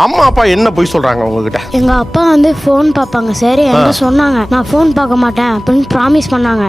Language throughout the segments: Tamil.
அம்மா அப்பா என்ன போய் சொல்றாங்க உங்ககிட்ட? எங்க அப்பா வந்து ஃபோன் பார்ப்பாங்க சார் என்கிட்ட சொன்னாங்க. நான் ஃபோன் பார்க்க மாட்டேன் அப்படின்னு ப்ராமிஸ் பண்ணாங்க.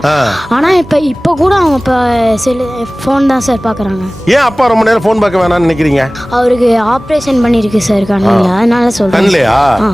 ஆனா இப்ப இப்ப கூட அவங்க இப்போ செல்லு ஃபோன் தான் சார் பார்க்கறாங்க. ஏன் அப்பா ரொம்ப நேரம் ஃபோன் பார்க்க வேணாம்னு நினைக்கிறீங்க? அவருக்கு ஆப்ரேஷன் பண்ணிருக்கு சார் கண்ணில். அதனால சொல்றேன். கண்லையா ஆ.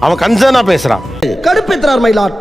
அவன் கன்சர்னா பேசுறான். கடுப்பேத்துறார் மயிலாட்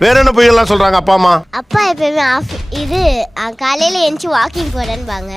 வேற என்ன எல்லாம் சொல்றாங்க அப்பா அம்மா? அப்பா எப்பயுமே ஆஃப் இது அஹ், காலையில எந்திச்சு வாக்கிங் போறேன்பாங்க.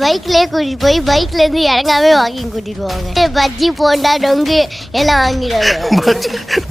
பைக்லயே கூட்டிட்டு போய் பைக்ல இருந்து இறங்காம வாக்கிங் கூட்டிட்டு போவாங்க. பஜ்ஜி போண்டா டொங்கு எல்லாம் வாங்கிடுவாங்க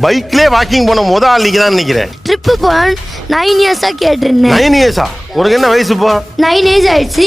பைக்லயே வாக்கிங் போன முத ஆள் நீங்க தான் நினைக்கிறேன் ட்ரிப்பு போன நைன் இயர்ஸாக கேட்டிருந்தேன். நைன் இயர்ஸா உனக்கு என்ன வயசு இப்போ? நைன் ஏஜ் ஆயிடுச்சு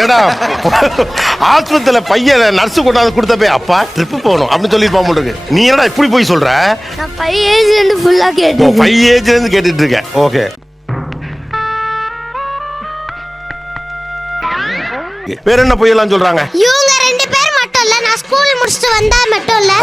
ஏடா. ஆஸ்பத்திரியில பையன் நர்ஸ் கொண்டாந்து கொடுத்த போய் அப்பா ட்ரிப்பு போகணும் அப்படின்னு சொல்லி போக நீ என்னடா இப்படி போய் சொல்ற? நான் ஃபைவ் ஏஜ்லேருந்து ஃபுல்லாக இப்போ கேட்டிருக்கேன் ஃபைவ் ஏஜ்ல இருந்து கேட்டுட்டு இருக்கேன் ஓகே. வேற என்ன பொய் எல்லாம் சொல்றாங்க? இவங்க ரெண்டு பேர் மட்டும் இல்ல நான் ஸ்கூல் முடிச்சுட்டு வந்தா மட்டும் இல்ல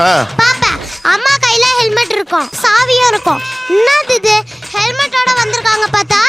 அம்மா கையில ஹெல்மெட் இருக்கும் சாவியும் இருக்கும். என்னது இது? ஹெல்மெட்டோட வந்திருக்காங்க பார்த்தா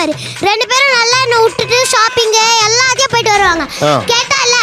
வந்திருப்பாரு ரெண்டு பேரும் நல்லா என்ன விட்டுட்டு ஷாப்பிங் எல்லாத்தையும் போயிட்டு வருவாங்க. கேட்டா இல்ல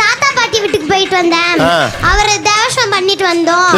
தாத்தா பாட்டி வீட்டுக்கு போயிட்டு வந்தேன். அவரை தேவசம் பண்ணிட்டு வந்தோம்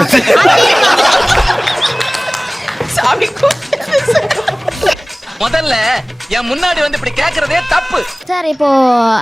முதல்ல என் முன்னாடி வந்து இப்படி கேக்குறதே தப்பு. சார் இப்போ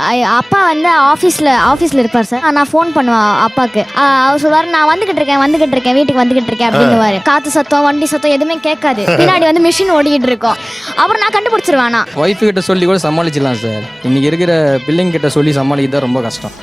ஐ- அப்பா வந்து ஆஃபீஸில் ஆஃபீஸில் இருப்பார் சார். நான் ஃபோன் பண்ணுவேன் அப்பாவுக்கு அவர் சொல்லுவார் நான் வந்துகிட்டு இருக்கேன் வந்துகிட்டு இருக்கேன் வீட்டுக்கு வந்துகிட்டு இருக்கேன் அப்படின்னுவாரு. காத்து சத்தம் வண்டி சத்தம் எதுவுமே கேட்காது. பின்னாடி வந்து மிஷின் ஓடிக்கிட்டு இருக்கும். அப்புறம் நான் கண்டுபிடிச்சிருவேன்? நான் ஒய்ஃபு கிட்ட சொல்லி கூட சமாளிச்சிடலாம் சார். இன்னைக்கு இருக்கிற பிள்ளைங்க கிட்ட சொல்லி சமாளிக்கிறது தான் ரொம்ப கஷ்டம்.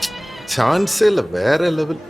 சான்ஸே இல்லை வேற லெவல்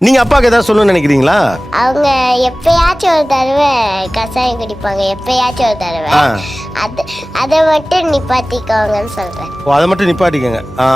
நீங்க அப்பாக்கு ஏதாவது சொல்லணும்னு நினைக்கிறீங்களா? அவங்க எப்பயாச்சும் ஒரு தடவை கஷாயம் குடிப்பாங்க. எப்பயாச்சும் ஒரு தடவை. ஆ. அது அதை மட்டும் நிப்பாட்டிக்கோங்கன்னு சொல்றேன். ஓ அதை மட்டும் நிப்பாட்டிக்கங்க. ஆ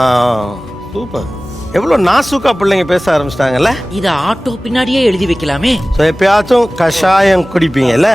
சூப்பர். எவ்வளோ நாசுக்கா பிள்ளைங்க பேச ஆரம்பிச்சிட்டாங்கல்ல? இத ஆட்டோ பின்னாடியே எழுதி வைக்கலாமே. ஸோ எப்பயாச்சும் கஷாயம் குடிப்பீங்கல்ல?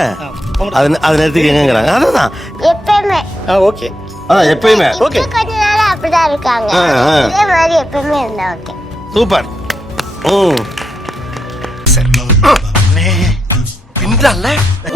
அது அது நிறுத்திக்கங்கிறாங்க அதுதான் எப்பயுமே. ஓகே. அதான் எப்பயுமே. ஓகே கொஞ்ச நாள் அப்படிதான் இருக்காங்க. ஆ, ஆ. இதே மாதிரி எப்பயுமே இருந்தா ஓகே. சூப்பர்.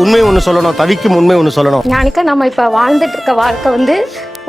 உண்மை ஒன்று சொல்லணும் தவிக்கும் உண்மை ஒன்று சொல்லணும். ஞானிக்கா நம்ம இப்போ வாழ்ந்துட்டு இருக்க வாழ்க்கை வந்து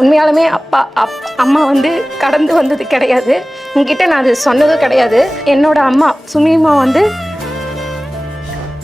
உண்மையாலுமே அப்பா அப் அம்மா வந்து கடந்து வந்தது கிடையாது. உங்ககிட்ட நான் அது சொன்னதும் கிடையாது. என்னோட அம்மா சுமிமா வந்து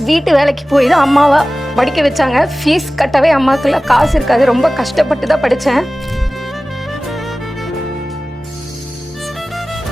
வீட்டு வேலைக்கு போய் தான் அம்மாவை படிக்க வச்சாங்க. ஃபீஸ் கட்டவே அம்மாக்குள்ள காசு இருக்காது. ரொம்ப கஷ்டப்பட்டு தான் படித்தேன்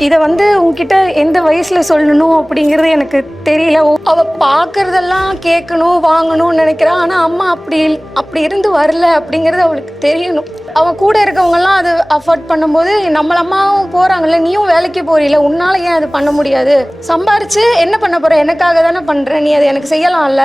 இதை வந்து உங்ககிட்ட எந்த வயசுல சொல்லணும் அப்படிங்கிறது எனக்கு தெரியல. அவ பார்க்கறதெல்லாம் கேட்கணும் வாங்கணும்னு நினைக்கிறா. ஆனா அம்மா அப்படி அப்படி இருந்து வரல அப்படிங்கிறது அவளுக்கு தெரியணும். அவன் கூட இருக்கவங்கலாம் அது அஃபோர்ட் பண்ணும்போது நம்மள அம்மாவும் போறாங்கல்ல நீயும் வேலைக்கு போறீல உன்னால ஏன் அது பண்ண முடியாது? சம்பாரிச்சு என்ன பண்ண போற? எனக்காக தானே பண்ற? நீ அதை எனக்கு செய்யலாம்ல.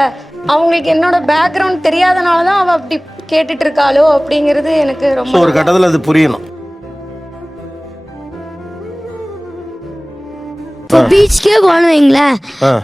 அவங்களுக்கு என்னோட பேக்ரவுண்ட் தெரியாதனால தான் அவ அப்படி கேட்டுட்டு இருக்காளோ அப்படிங்கிறது எனக்கு ரொம்ப ஒரு கட்டத்தில் அது புரியணும். இப்போ பீச்சுக்கே போகணும் வைங்களேன்.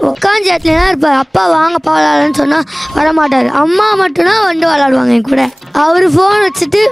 உட்காந்து இடத்துல இருப்பார்? அப்பா வாங்க விளாடன்னு சொன்னால் வரமாட்டார். அம்மா மட்டும்தான் வந்து விளாடுவாங்க என் கூட. அவர் ஃபோன் வச்சுட்டு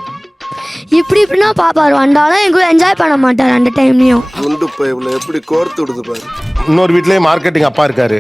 இப்படி இப்படின்னா பார்ப்பார் வந்தாலும் என் கூட என்ஜாய் பண்ண மாட்டார் அந்த டைம்லையும் குண்டு பைப்ல எப்படி கோர்த்து விடுது பாரு. இன்னொரு வீட்லயும் மார்க்கெட்டிங் அப்பா இருக்காரு.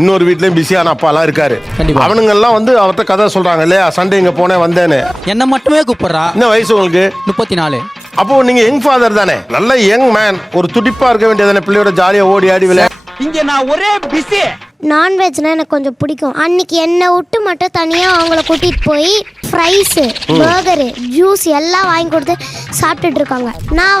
இன்னொரு வீட்லயும் பிஸியான அப்பாலாம் இருக்காரு. அவனுங்க எல்லாம் வந்து அவர்கிட்ட கதை சொல்றாங்க இல்லையா சண்டே இங்க போனேன் வந்தேன்னு. என்னை மட்டுமே கூப்பிட்றா. என்ன வயசு உங்களுக்கு? முப்பத்தி நாலு. அப்போ நீங்க யங் ஃபாதர் தானே? நல்ல யங் மேன் ஒரு துடிப்பா இருக்க வேண்டியதானே பிள்ளையோட ஜாலியா ஓடி ஆடி விளையாடி இங்க நான் ஒரே பிஸி நான்வெஜ்னா எனக்கு கொஞ்சம் பிடிக்கும். அன்னைக்கு என்னை விட்டு மட்டும் தனியாக அவங்கள கூட்டிகிட்டு போய் ஃப்ரைஸு பர்கரு ஜூஸ் எல்லாம் வாங்கி கொடுத்து சாப்பிட்டுட்டு இருக்காங்க. நான்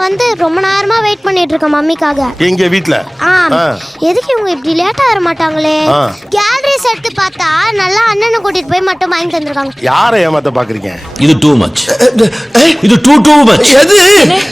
வந்து ரொம்ப நேரமாக வெயிட் பண்ணிட்டு இருக்கேன் மம்மிக்காக. எங்க வீட்ல? ஆ. எதுக்கு இவங்க இப்படி லேட்டாக வர மாட்டாங்களே. கேலரிஸ் எடுத்து பார்த்தா நல்லா அண்ணனை கூட்டிட்டு போய் மட்டும் வாங்கி தந்திருக்காங்க. யாரை ஏமாத்த பாக்குறீங்க? இது டூ மச் இது டூ டூ மச் எது?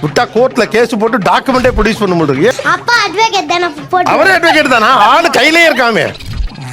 விட்டா கோர்ட்ல கேஸ் போட்டு டாக்குமெண்டே ப்ரொடியூஸ் பண்ண முடியும் அப்பா அட்வொகேட் தானே போட்டு அவரே அட்வொகேட் தானா? ஆளு கையிலே இருக்காமே.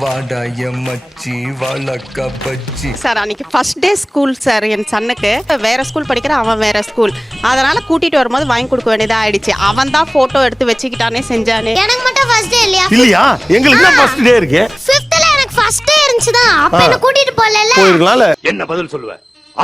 வாடா எம்மச்சி வாழக்கா பச்சி. சார் அன்னைக்கு ஃபர்ஸ்ட் டே ஸ்கூல் சார் என் சன்னுக்கு. வேற ஸ்கூல் படிக்கிறான் அவன் வேற ஸ்கூல் அதனால கூட்டிட்டு வரும்போது வாங்கி கொடுக்க வேண்டியதா ஆயிடுச்சு அவன் தான் போட்டோ எடுத்து வச்சுக்கிட்டானே செஞ்சானே. எனக்கு மட்டும் ஃபர்ஸ்ட் டே இல்லையா? இல்லையா? எங்களுக்கு என்ன ஃபர்ஸ்ட் டே இருக்கு. ஃபிஃப்த்ல எனக்கு ஃபர்ஸ்ட் டே இருந்துச்சு தான் அப்ப என்ன கூட்டிட்டு போகல போயிருக்கலாம்ல. என்ன பதில் சொல்லுவ?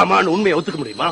ஆமான்னு உண்மையை ஒத்துக்க முடியுமா?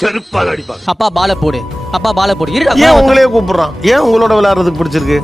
செருப்பால் அடிப்பாங்க. அப்பா பாலை போடு. அப்பா பாலை போடு. இருடா ஏன் உங்களே கூப்பிடுறான்? ஏன் உங்களோட விளையாடுறதுக்கு பிடிச்சிருக்கு?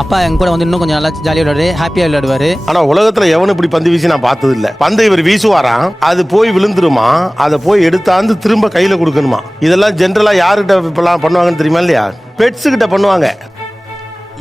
அப்பா என் கூட வந்து இன்னும் கொஞ்சம் நல்லா ஜாலியாக விளையாடுவாரு ஹாப்பியாக விளையாடுவாரு. ஆனா உலகத்துல எவனும் இப்படி பந்து வீசி நான் பார்த்தது இல்ல பந்து இவர் வீசுவாராம் அது போய் விழுந்துருமா அதை போய் எடுத்தாந்து திரும்ப கையில கொடுக்கணுமா? இதெல்லாம் ஜென்ரலா யாருகிட்ட இப்பெல்லாம் பண்ணுவாங்கன்னு தெரியுமா இல்லையா? பெட்ஸ் கிட்ட பண்ணுவாங்க.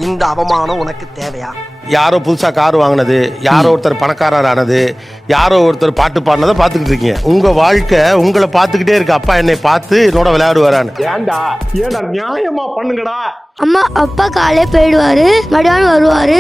இந்த அவமானம் உனக்கு தேவையா? யாரோ புதுசா கார் வாங்கினது யாரோ ஒருத்தர் பணக்காரர் ஆனது யாரோ ஒருத்தர் பாட்டு பாடினதை பார்த்துக்கிட்டு இருக்கீங்க. உங்க வாழ்க்கை உங்களை பார்த்துக்கிட்டே இருக்கு அப்பா என்னை பார்த்து என்னோட விளையாடுவாரான்னு. ஏன்டா ஏன்டா நியாயமா பண்ணுங்கடா? அம்மா அப்பா காலையே போயிடுவாரு மதியானம் வருவாரு.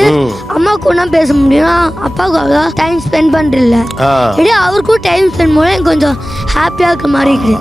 அம்மா கூட பேச முடியும் அப்பாவுக்கு அவ்வளோ டைம் ஸ்பெண்ட் பண்ணுறதில்ல ஆ. இதே அவருக்கும் டைம் ஸ்பெண்ட் பண்ண எனக்கு கொஞ்சம் ஹாப்பியாக இருக்க மாதிரி இருக்குது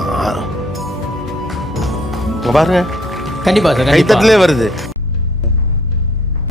பாருங்க. கண்டிப்பாக சார் கண்டிப்பாக கைத்தட்டிலே வருது.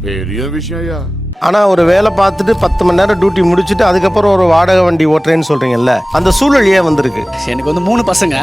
பெரிய விஷயம் ஆனா ஒரு வேலை பார்த்துட்டு பத்து மணி நேரம் டியூட்டி முடிச்சுட்டு அதுக்கப்புறம் ஒரு வாடகை வண்டி ஓட்டுறேன்னு சொல்றீங்கல்ல அந்த சூழல் ஏன் வந்திருக்கு? எனக்கு வந்து மூணு பசங்க.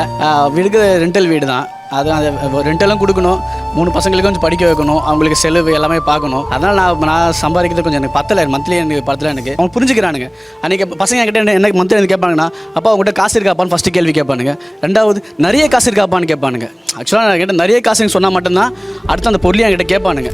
வீடுக்கு ரெண்டல் வீடு தான் அது அந்த ரெண்டெல்லாம் கொடுக்கணும். மூணு பசங்களுக்கு கொஞ்சம் படிக்க வைக்கணும். அவங்களுக்கு செலவு எல்லாமே பார்க்கணும். அதனால் நான் நான் சம்பாதிக்கிறது கொஞ்சம் எனக்கு பத்தலை. மந்த்லி எனக்கு பத்தல எனக்கு. அவங்க புரிஞ்சுக்கிறானுங்க. அன்றைக்கி பசங்க என்கிட்ட என்ன என்ன மந்த்லி எனக்கு கேட்பாங்கன்னா அப்பா உங்கள்கிட்ட காசு இருக்காப்பான்னு ஃபஸ்ட்டு கேள்வி கேட்பானுங்க. ரெண்டாவது நிறைய காசு இருக்காப்பான்னு கேட்பானுங்க. ஆக்சுவலாக நான் கிட்ட நிறைய காசுன்னு சொன்னால் மட்டும்தான் அடுத்து அந்த பொருளையும் என்கிட்ட கேட்பானுங்க.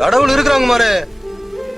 கடவுள் இருக்கிறாங்க மாரு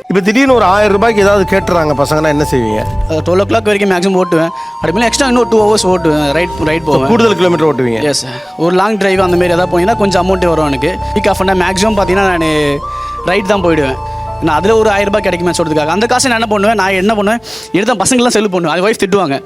இப்ப திடீர்னு ஒரு ஆயிரம் ரூபாய்க்கு ஏதாவது கேட்டுறாங்க பசங்கன்னா என்ன செய்வீங்க? டுவெல் ஓ கிளாக் வரைக்கும் மேக்ஸிமம் ஓட்டுவேன். மேலே எக்ஸ்ட்ரா இன்னும் டூ ஹவர்ஸ் ஓட்டுவேன். ரைட் ரைட் போவேன். கூடுதல் கிலோமீட்டர் ஓட்டுவீங்க? எஸ் ஒரு லாங் டிரைவ் அந்த மாதிரி ஏதாவது போனீங்கன்னா கொஞ்சம் அமௌண்ட் வரும் எனக்கு. வீக் ஆஃப் பண்ணால் மேக்ஸிமம் பார்த்தீங்கன்னா நான் ரைட் தான் போயிடுவேன். நான் அதில் ஒரு ஆயிரம் ரூபாய் கிடைக்குமே சொல்றதுக்காக. அந்த காசை நான் என்ன பண்ணுவேன்? நான் என்ன பண்ணுவேன்? எடுத்த பசங்களாம் செலவு பண்ணுவேன். அது ஒய்ஃப் திட்டுவாங்க.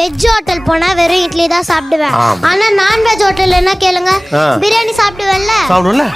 வெஜ் ஹோட்டல் போனா வெறும் இட்லி தான் சாப்பிடுவேன். ஆனா நான்வெஜ் ஹோட்டல் என்ன கேளுங்க. பிரியாணி சாப்பிடுவேன்ல. சாப்பிடுவோம்ல?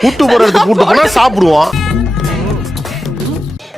கூட்டு போற இடத்துக்கு கூட்டு போனா சாப்பிடுவோம்.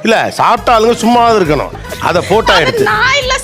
இல்ல சாப்பிட்டாலுங்க சும்மா இருக்கணும். அதை போட்டோ எடுத்து. இல்ல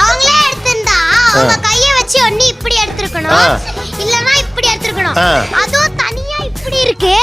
அவங்களே எடுத்திருந்தா அவங்க கைய வச்சு ஒண்ணு இப்படி எடுத்திருக்கணும். ஆ. இல்லனா இப்படி எடுத்திருக்கணும். ஆ. அதுவும் தனியா இப்படி இருக்கு.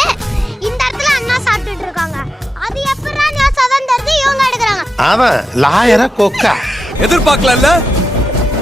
இந்த இடத்துல அண்ணா சாப்பிட்டுட்டு இருக்காங்க. அது எப்படா நான் சுதந்திரது இவங்க எடுக்கிறாங்க. அதான் லாயரா கொக்கா. எதிர்பார்க்கல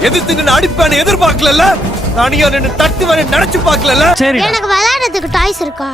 எதிர்த்து நின்று அடிப்பான எதிர்பார்க்கல நானியா நின்று தட்டு வரை நினைச்சு பார்க்கல எனக்கு விளையாடுறதுக்கு டாய்ஸ் இருக்கா?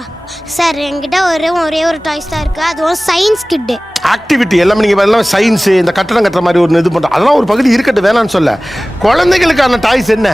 சார் என்கிட்ட ஒரே ஒரே ஒரு டாய்ஸ் தான் இருக்கு. அதுவும் சயின்ஸ் கிட்டு ஆக்டிவிட்டி எல்லாமே நீங்க எல்லாம் சயின்ஸ் இந்த கட்டடம் கட்டுற மாதிரி ஒரு இது பண்றோம். அதெல்லாம் ஒரு பகுதி இருக்கட்டும் வேணாம்னு சொல்ல. குழந்தைகளுக்கான டாய்ஸ் என்ன?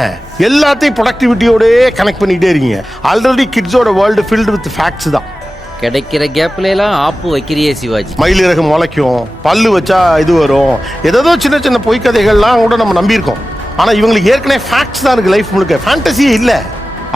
எல்லாத்தையும் ப்ரொடக்டிவிட்டியோடயே கனெக்ட் பண்ணிக்கிட்டே இருக்கீங்க. ஆல்ரெடி கிட்ஸோட வேர்ல்டு ஃபில்டு வித் ஃபேக்ட்ஸ் தான். கிடைக்கிற கேப்ல எல்லாம் ஆப்பு வைக்கிறியே சிவாஜி. மயிலிறகு முளைக்கும் பல்லு வச்சா இது வரும். ஏதோ சின்ன சின்ன பொய்க்கதைகள்லாம் கூட நம்ம நம்பியிருக்கோம். ஆனால் இவங்களுக்கு ஏற்கனவே ஃபேக்ட்ஸ் தான் இருக்குது லைஃப் முழுக்க. ஃபேண்டசியே இல்லை.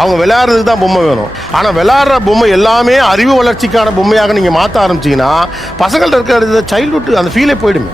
அவங்க விளையாடுறதுக்கு தான் பொம்மை வேணும். ஆனால் விளையாடுற பொம்மை எல்லாமே அறிவு வளர்ச்சிக்கான பொம்மையாக நீங்கள் மாற்ற ஆரம்பிச்சீங்கன்னா பசங்கள்ட்ட இருக்கிற சைல்ட்ஹுட் அந்த ஃபீலே போயிடுமே.